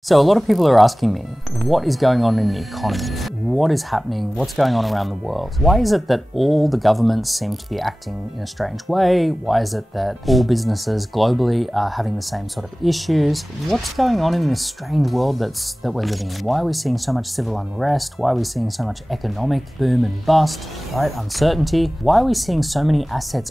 So a lot of people are asking me, what is going on in the economy? What is happening? What's going on around the world? Why is it that all the governments seem to be acting in a strange way? Why is it that all businesses globally are having the same sort of issues? What's going on in this strange world that's that we're living in? Why are we seeing so much civil unrest? Why are we seeing so much economic boom and bust, right? Uncertainty. Why are we seeing so many assets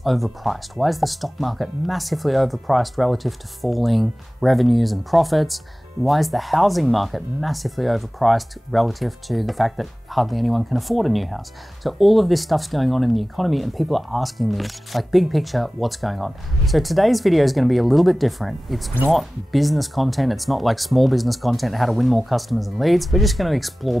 overpriced? Why is the stock market massively overpriced relative to falling revenues and profits? Why is the housing market massively overpriced relative to the fact that hardly anyone can afford a new house? So all of this stuff's going on in the economy and people are asking me, like big picture, what's going on? So today's video is gonna be a little bit different. It's not business content, it's not like small business content, how to win more customers and leads. We're just gonna explore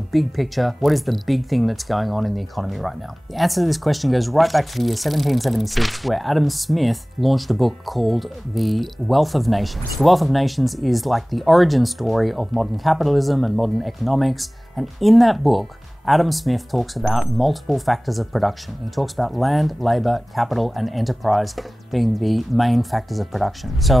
big picture, what is the big thing that's going on in the economy right now? The answer to this question goes right back to the year 1776, where Adam Smith launched a book called The Wealth of Nations. The Wealth of Nations is like the origin story of modern capitalism and modern economics. And in that book, Adam Smith talks about multiple factors of production. He talks about land, labor, capital, and enterprise being the main factors of production. So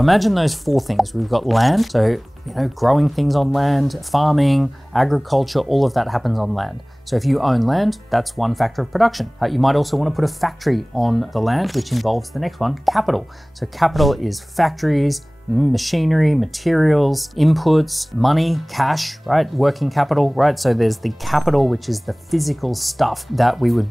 imagine those four things. We've got land, so you know, growing things on land, farming, agriculture, all of that happens on land. So if you own land, that's one factor of production. Uh, you might also want to put a factory on the land, which involves the next one, capital. So capital is factories, machinery, materials, inputs, money, cash, right? Working capital, right? So there's the capital, which is the physical stuff that we would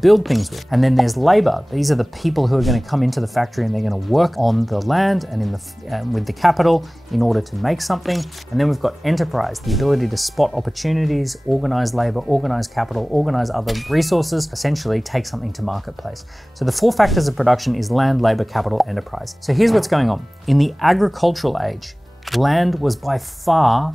build things with. And then there's labor. These are the people who are going to come into the factory and they're going to work on the land and in the with the capital in order to make something. And then we've got enterprise, the ability to spot opportunities, organize labor, organize capital, organize other resources, essentially take something to marketplace. So the four factors of production is land, labor, capital, enterprise. So here's what's going on. In the agricultural age, land was by far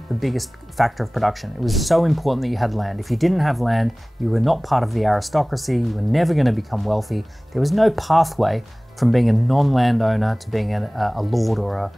the biggest factor of production. It was so important that you had land. If you didn't have land, you were not part of the aristocracy, you were never going to become wealthy. There was no pathway from being a non-landowner to being a, a lord or a,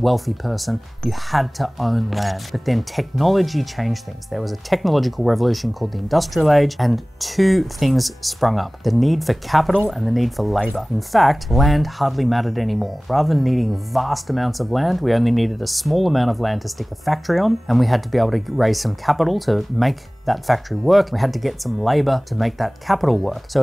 wealthy person, you had to own land. But then technology changed things. There was a technological revolution called the industrial age, and two things sprung up the need for capital and the need for labor. In fact, land hardly mattered anymore. Rather than needing vast amounts of land, we only needed a small amount of land to stick a factory on, and we had to be able to raise some capital to make that factory work. We had to get some labor to make that capital work. So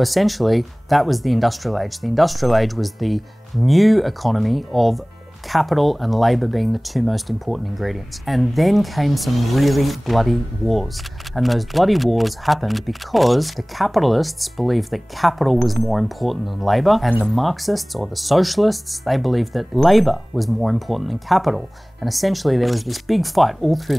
essentially, that was the industrial age. The industrial age was the new economy of capital and labor being the two most important ingredients. And then came some really bloody wars. And those bloody wars happened because the capitalists believed that capital was more important than labor, and the Marxists or the socialists, they believed that labor was more important than capital. And essentially, there was this big fight all through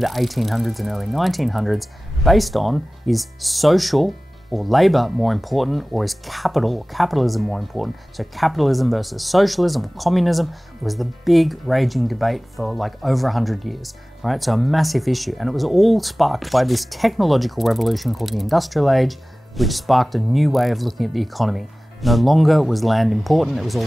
the 1800s and early 1900s based on is social or labor more important, or is capital or capitalism more important? So, capitalism versus socialism or communism was the big raging debate for like over 100 years, right? So, a massive issue. And it was all sparked by this technological revolution called the Industrial Age, which sparked a new way of looking at the economy. No longer was land important, it was all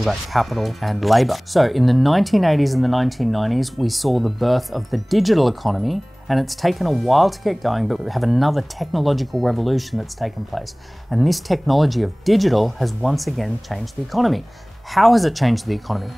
about capital and labor. So, in the 1980s and the 1990s, we saw the birth of the digital economy, and it's taken a while to get going, but we have another technological revolution that's taken place. And this technology of digital has once again changed the economy. How has it changed the economy?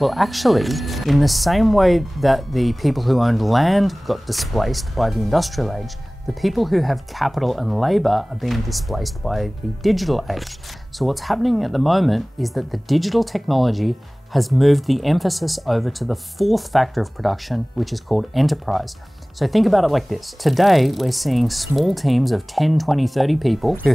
Well, actually, in the same way that the people who owned land got displaced by the industrial age, the people who have capital and labor are being displaced by the digital age. So, what's happening at the moment is that the digital technology has moved the emphasis over to the fourth factor of production, which is called enterprise. So think about it like this. Today, we're seeing small teams of 10, 20, 30 people who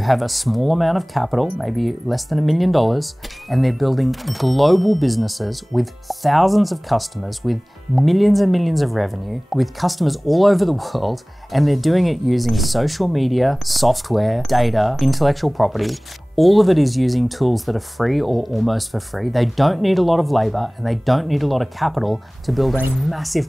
have a small amount of capital, maybe less than a million dollars, and they're building global businesses with thousands of customers, with millions and millions of revenue, with customers all over the world, and they're doing it using social media, software, data, intellectual property, all of it is using tools that are free or almost for free. They don't need a lot of labor and they don't need a lot of capital to build a massive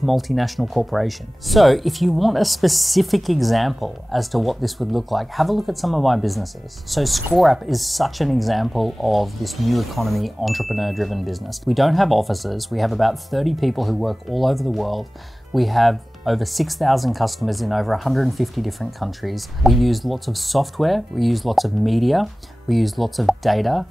multinational corporation. So if you want a specific example as to what this would look like, have a look at some of my businesses. So ScoreApp is such an example of this new economy entrepreneur driven business. We don't have offices. We have about 30 people who work all over the world. We have over 6,000 customers in over 150 different countries. We use lots of software, we use lots of media, we use lots of data.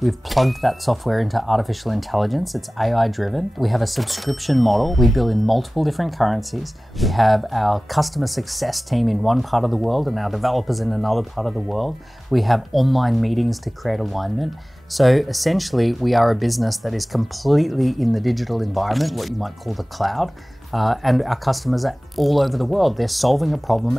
We've plugged that software into artificial intelligence. It's AI driven. We have a subscription model. We bill in multiple different currencies. We have our customer success team in one part of the world and our developers in another part of the world. We have online meetings to create alignment. So essentially, we are a business that is completely in the digital environment, what you might call the cloud. Uh, and our customers are all over the world. They're solving a problem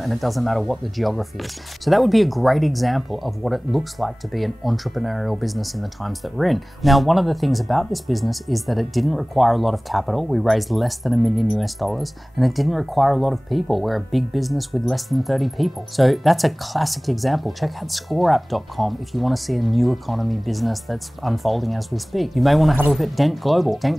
and it doesn't matter what the geography is. So that would be a great example of what it looks like to be an entrepreneurial business in the times that we're in. Now, one of the things about this business is that it didn't require a lot of capital. We raised less than a million US dollars and it didn't require a lot of people. We're a big business with less than 30 people. So that's a classic example. Check out scoreapp.com if you want to see a new economy business that's unfolding as we speak. You may want to have a look at Dent Global. Dent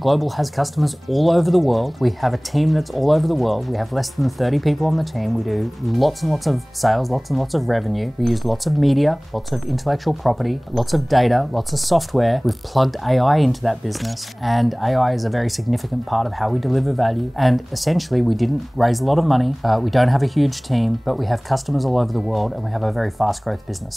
Global has customers all over the world. We have a team team that's all over the world. We have less than 30 people on the team. We do lots and lots of sales, lots and lots of revenue. We use lots of media, lots of intellectual property, lots of data, lots of software. We've plugged AI into that business, and AI is a very significant part of how we deliver value. And essentially, we didn't raise a lot of money. Uh, we don't have a huge team, but we have customers all over the world, and we have a very fast growth business.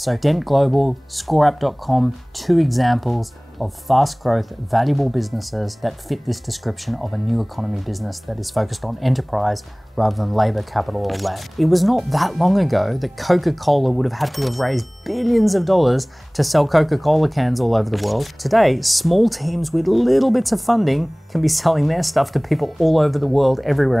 So, Dent Global, ScoreApp.com, two examples of fast growth, valuable businesses that fit this description of a new economy business that is focused on enterprise rather than labor, capital, or land. It was not that long ago that Coca Cola would have had to have raised billions of dollars to sell Coca Cola cans all over the world. Today, small teams with little bits of funding can be selling their stuff to people all over the world, everywhere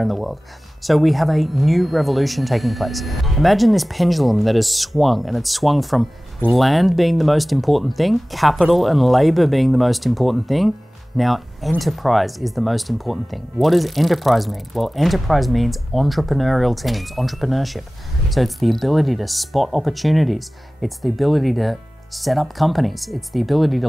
in the world. So we have a new revolution taking place. Imagine this pendulum that has swung and it's swung from land being the most important thing, capital and labor being the most important thing. Now, enterprise is the most important thing. What does enterprise mean? Well, enterprise means entrepreneurial teams, entrepreneurship. So it's the ability to spot opportunities, it's the ability to set up companies. It's the ability to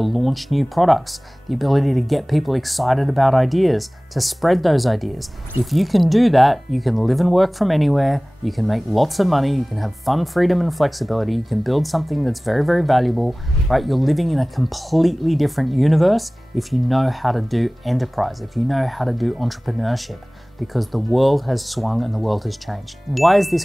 launch new products, the ability to get people excited about ideas, to spread those ideas. If you can do that, you can live and work from anywhere, you can make lots of money, you can have fun, freedom, and flexibility, you can build something that's very, very valuable, right? You're living in a completely different universe if you know how to do enterprise, if you know how to do entrepreneurship because the world has swung and the world has changed. Why is this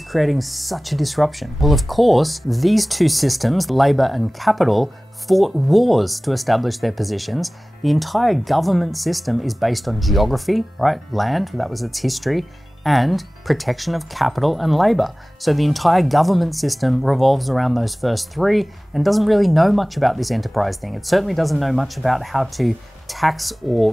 creating such a disruption? Well, of course, these two systems, labor and capital, fought wars to establish their positions. The entire government system is based on geography, right? Land, that was its history, and protection of capital and labor. So the entire government system revolves around those first three and doesn't really know much about this enterprise thing. It certainly doesn't know much about how to tax or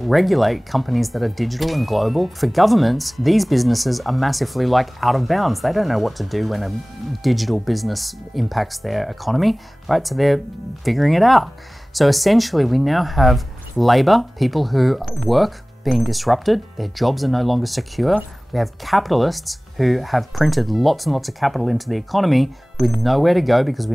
regulate companies that are digital and global. For governments, these businesses are massively like out of bounds. They don't know what to do when a digital business impacts their economy, right? So they're figuring it out. So essentially, we now have labor, people who work, being disrupted, their jobs are no longer secure. We have capitalists who have printed lots and lots of capital into the economy with nowhere to go because we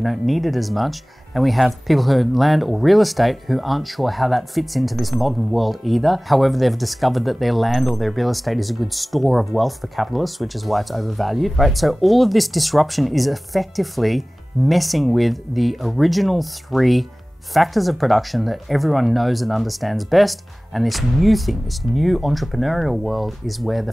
don't need it as much. And we have people who own land or real estate who aren't sure how that fits into this modern world either. However, they've discovered that their land or their real estate is a good store of wealth for capitalists, which is why it's overvalued, right? So all of this disruption is effectively messing with the original three factors of production that everyone knows and understands best. And this new thing, this new entrepreneurial world is where the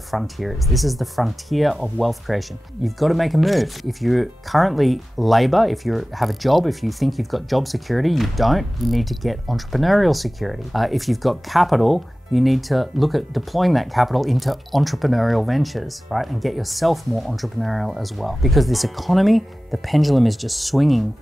frontier is. This is the frontier of wealth creation. You've got to make a move. If you're currently labor, if you have a job, if you think you've got job security, you don't, you need to get entrepreneurial security. Uh, if you've got capital, you need to look at deploying that capital into entrepreneurial ventures, right? And get yourself more entrepreneurial as well. Because this economy, the pendulum is just swinging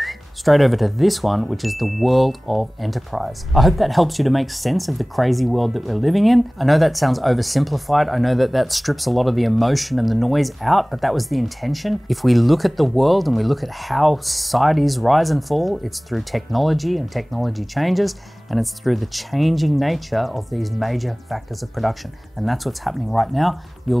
straight over to this one, which is the world of enterprise. I hope that helps you to make sense of the crazy world that we're living in. I know that sounds oversimplified. I know that that strips a lot of the emotion and the noise out, but that was the intention. If we look at the world and we look at how societies rise and fall, it's through technology and technology changes, and it's through the changing nature of these major factors of production. And that's what's happening right now. You're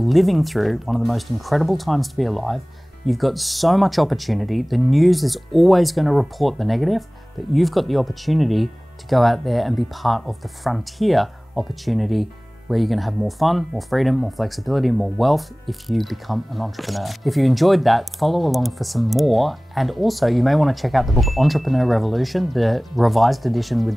living through one of the most incredible times to be alive. You've got so much opportunity. The news is always going to report the negative, but you've got the opportunity to go out there and be part of the frontier opportunity where you're going to have more fun, more freedom, more flexibility, more wealth if you become an entrepreneur. If you enjoyed that, follow along for some more. And also, you may want to check out the book Entrepreneur Revolution, the revised edition with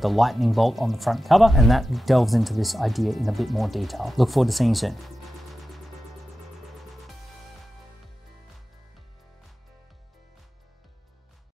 the lightning bolt on the front cover, and that delves into this idea in a bit more detail. Look forward to seeing you soon.